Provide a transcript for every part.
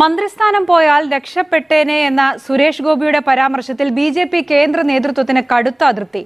മന്ത്രിസ്ഥാനം പോയാൽ രക്ഷപ്പെട്ടേനെ എന്ന സുരേഷ് ഗോപിയുടെ പരാമർശത്തിൽ ബി ജെ പി കേന്ദ്ര നേതൃത്വത്തിന് കടുത്ത അതിർത്തി.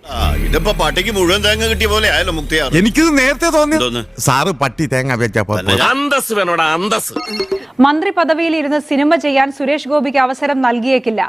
ഇതിപ്പോ പട്ടിക്ക് മുഴുവൻ തേങ്ങ കിട്ടിയ പോലെ ആയാലും മുക്തിയാർ. എനിക്കിത് നേരത്തെ തോന്നി? സാറ് പട്ടി തേങ്ങ. അന്തസ് വേണോടാ അന്തസ് മന്ത്രി പദവിയിൽ ഇരുന്ന് സിനിമ ചെയ്യാൻ സുരേഷ് ഗോപിക്ക് അവസരം നൽകിയേക്കില്ല.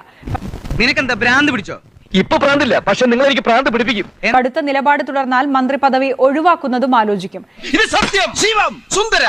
നിനക്കെന്താ ഭ്രാന്ത് പിടിച്ചോ? ഇപ്പൊ പ്രാന്തില്ല. പക്ഷെ നിങ്ങൾ എനിക്ക് പ്രാന്ത് പിടിപ്പിക്കും. അടുത്ത നിലപാട് തുടർന്നാൽ മന്ത്രി പദവി ഒഴിവാക്കുന്നതും ആലോചിക്കും. ഇത് സത്യം. ശിവം. സുന്ദര.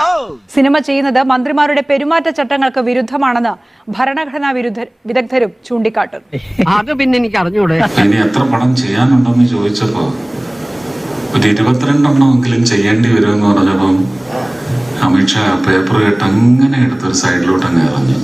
സിനിമ ചെയ്യുന്നത് മന്ത്രിമാരുടെ പെരുമാറ്റച്ചട്ടങ്ങൾക്ക് വിരുദ്ധമാണെന്ന് ഭരണഘടനാ വിരുദ്ധ വിദഗ്ധരും ചൂണ്ടിക്കാട്ടും. അത് പിന്നെ എനിക്ക് അറിഞ്ഞൂടെ? ഇനി എത്ര പണം ചെയ്യാനുണ്ടെന്ന് ചോദിച്ചപ്പോ ഒരു ഇരുപത്തിരണ്ടെണ്ണമെങ്കിലും ചെയ്യേണ്ടി വരുമെന്ന് പറഞ്ഞപ്പം അമിത്ഷാ പേപ്പർ കേട്ട് അങ്ങനെ എടുത്തൊരു സൈഡിലോട്ട് അങ്ങ് ഇറങ്ങി.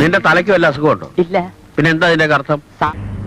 നിന്റെ തലയ്ക്ക് വല്ല അസുഖമുണ്ടോ? ഇല്ല. പിന്നെ എന്താ അതിന്റെ അർത്ഥം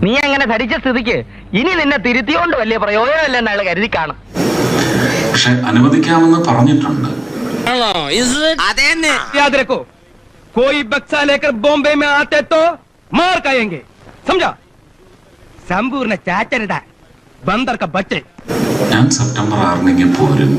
നീ അങ്ങനെ ധരിച്ച സ്ഥിതിക്ക് ഇനി നിന്നെ തിരുത്തിയോണ്ട് വലിയ പ്രയോജനമല്ലെന്ന് അയാൾ കരുതി കാണും പക്ഷെ അനുവദിക്കാമെന്ന് പറഞ്ഞിട്ടുണ്ട് याद रखो कोई बक्सा लेकर बॉम्बे में आते तो मार खाएंगे समझा संपूर्ण चाचरदा बंदर का बच्चे ഞാൻ സെപ്റ്റംബർ ആറിനെങ്കിൽ പോരും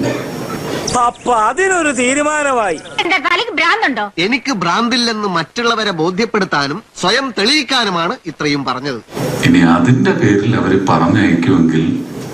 എന്റെ തലയ്ക്ക് ഭ്രാന്തുണ്ടോ? എനിക്ക് ഭ്രാന്തില്ലെന്ന് മറ്റുള്ളവരെ ബോധ്യപ്പെടുത്താനും സ്വയം തെളിയിക്കാനുമാണ് ഇത്രയും പറഞ്ഞത്. ഇനി അതിന്റെ പേരിൽ അവർ പറഞ്ഞയക്കുമെങ്കിൽ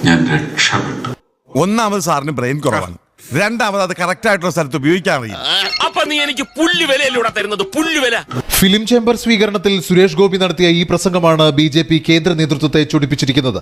ഞാൻ രക്ഷപ്പെട്ടു. ഒന്നാമത് സാറിന് ബ്രെയിൻ കുറവാണ്. രണ്ടാമത് അത് കറക്റ്റ് ആയിട്ടുള്ള സ്ഥലത്ത് ഉപയോഗിക്കാൻ അറിയില്ല. അപ്പൊ നീ എനിക്ക് പുല്ല് വിലയിലൂടെ തരുന്നത്? പുല്ല് വില. ഫിലിം ചേംബർ സ്വീകരണത്തിൽ സുരേഷ് ഗോപി നടത്തിയ ഈ പ്രസംഗമാണ് ബി ജെ പി കേന്ദ്ര നേതൃത്വത്തെ ചൊടിപ്പിച്ചിരിക്കുന്നത്.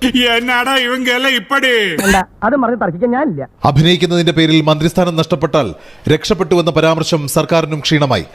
അഭിനയിക്കുന്നതിന്റെ പേരിൽ മന്ത്രിസ്ഥാനം നഷ്ടപ്പെട്ടാൽ രക്ഷപ്പെട്ടുവെന്ന പരാമർശം സർക്കാരിനും ക്ഷീണമായി.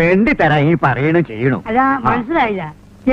വേണ്ടി തരാ ഈ പറയണു ചെയ്യണു? അതാ മനസ്സിലായില്ല.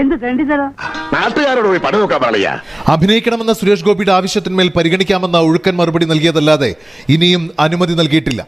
എന്ത് തെണ്ടി തരോ? നാട്ടുകാരോട് പോയി നോക്കാൻ പാടില്ല. അഭിനയിക്കണമെന്ന സുരേഷ് ഗോപിയുടെ ആവശ്യത്തിന്മേൽ പരിഗണിക്കാമെന്ന ഒഴുക്കൻ മറുപടി നൽകിയതല്ലാതെ ഇനിയും അനുമതി നൽകിയിട്ടില്ല.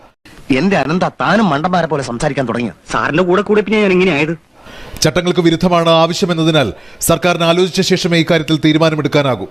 എന്റെ അനന്ത താനും മണ്ടന്മാരെ പോലെ സംസാരിക്കാൻ തുടങ്ങി സാറിന്റെ കൂടെ കൂടെ പിന്നെ ഞാൻ എങ്ങനെയായത്? ആയത് ചട്ടങ്ങൾക്ക് വിരുദ്ധമാണ് ആവശ്യമെന്നതിനാൽ സർക്കാരിന് ആലോചിച്ച ശേഷമേ ഇക്കാര്യത്തിൽ തീരുമാനമെടുക്കാനാകൂ.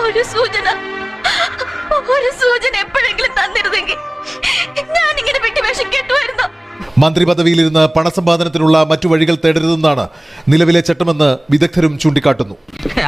ഒരു സൂചന ഒരു സൂചന എപ്പോഴെങ്കിലും തന്നിരുന്നെങ്കിൽ ഞാൻ ഇങ്ങനെ വിട്ടുവേഷം കേട്ടുമായിരുന്നു. മന്ത്രി പദവിയിലിരുന്ന് പണസമ്പാദനത്തിനുള്ള മറ്റു വഴികൾ തേടരുതെന്നാണ് നിലവിലെ ചട്ടമെന്ന് വിദഗ്ധരും ചൂണ്ടിക്കാട്ടുന്നു.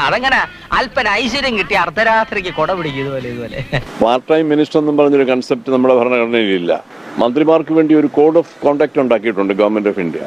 അതങ്ങനെ അല്പന ഐശ്വര്യം കിട്ടിയ അർദ്ധരാത്രിക്ക് കൊട പിടിക്കും ഇതുപോലെ ഇതുപോലെ. പാർട്ട് ടൈം മിനിസ്റ്റർ എന്നും പറഞ്ഞൊരു കൺസെപ്റ്റ് നമ്മുടെ ഭരണഘടനയിലില്ല. മന്ത്രിമാർക്ക് വേണ്ടി ഒരു കോഡ് ഓഫ് കോണ്ടാക്ട് ഉണ്ടാക്കിയിട്ടുണ്ട് ഗവൺമെന്റ് ഓഫ് ഇന്ത്യ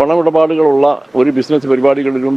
പണമിടപാടുകളുള്ള ഒരു ബിസിനസ് പരിപാടികളിലും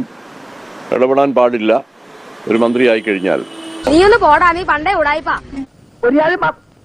ഇടപെടാൻ പാടില്ല ഒരു മന്ത്രിയായി കഴിഞ്ഞാൽ. നീ ഒന്ന് പോടാ നീ പണ്ടേ ഉടായിപ്പാ.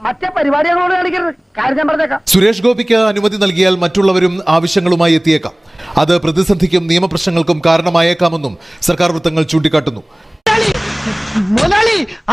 മറ്റേ പരിപാടികളോട് കാണിക്കരുത്. കാര്യം ഞാൻ പറഞ്ഞേക്കാം. സുരേഷ് ഗോപിക്ക് അനുമതി നൽകിയാൽ മറ്റുള്ളവരും ആവശ്യങ്ങളുമായി എത്തിയേക്കാം. അത് പ്രതിസന്ധിക്കും നിയമപ്രശ്നങ്ങൾക്കും കാരണമായേക്കാമെന്നും സർക്കാർ വൃത്തങ്ങൾ ചൂണ്ടിക്കാട്ടുന്നു.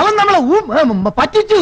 അവൻ നമ്മളെ പറ്റിച്ചു.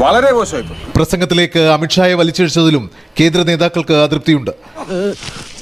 വളരെ മോശമായി പ്രസംഗത്തിലേക്ക് അമിത്ഷായെ വലിച്ചഴിച്ചതിലും കേന്ദ്ര നേതാക്കൾക്ക് അതൃപ്തിയുണ്ട്.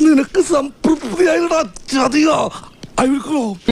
നിനക്ക്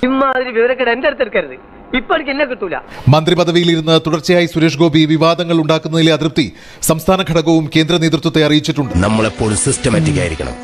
ഇമാതിരി വിവരക്കേട് എന്റെ അടുത്ത് എടുക്കരുത്. ഇപ്പൊ എനിക്ക് എന്നെ കിട്ടൂല. മന്ത്രി പദവിയിലിരുന്ന് തുടർച്ചയായി സുരേഷ് ഗോപി വിവാദങ്ങൾ ഉണ്ടാക്കുന്നതിലെ അതൃപ്തി സംസ്ഥാന ഘടകവും കേന്ദ്ര നേതൃത്വത്തെ അറിയിച്ചിട്ടുണ്ട്. നമ്മളെപ്പോഴും സിസ്റ്റമാറ്റിക് ആയിരിക്കണം.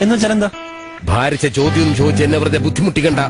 എന്ന് വെച്ചാൽ എന്താ? ഭാരിച്ച ചോദ്യം ചോദിച്ച് എന്നെ വെറുതെ ബുദ്ധിമുട്ടിക്കണ്ട.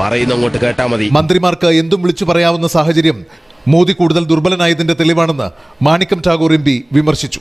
പറയുന്ന അങ്ങോട്ട് കേട്ടാ മതി. മന്ത്രിമാർക്ക് എന്തും വിളിച്ചു പറയാവുന്ന സാഹചര്യം മോദി കൂടുതൽ ദുർബലനായതിന്റെ തെളിവാണെന്ന് മാണിക്കം ടാഗോർ എം പി വിമർശിച്ചു.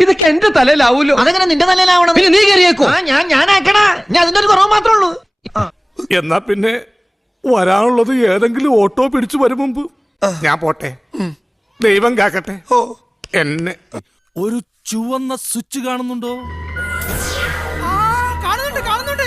ഇതൊക്കെ എന്റെ തലയിലാവൂലോ? അതെങ്ങനെ നിന്റെ തലയിലാവണം? പിന്നെ നീ കയറിയേക്കോ ഞാൻ ഞാനാക്കണ ഞാൻ അതിന്റെ ഒരു കുറവ് മാത്രമേ ഉള്ളൂ. എന്നാ പിന്നെ വരാനുള്ളത് ഏതെങ്കിലും ഓട്ടോ പിടിച്ചു വരും മുമ്പ്. ഞാൻ പോട്ടെ. ദൈവം കാക്കട്ടെ. ഓ. എന്നെ. ഒരു ചുവന്ന സ്വിച്ച് കാണുന്നുണ്ടോ? കാണുന്നുണ്ട് കാണുന്നുണ്ട്.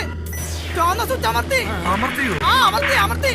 ചുവന്ന സ്വിച്ച് അമർത്തി. അമർത്തി അമർത്തി.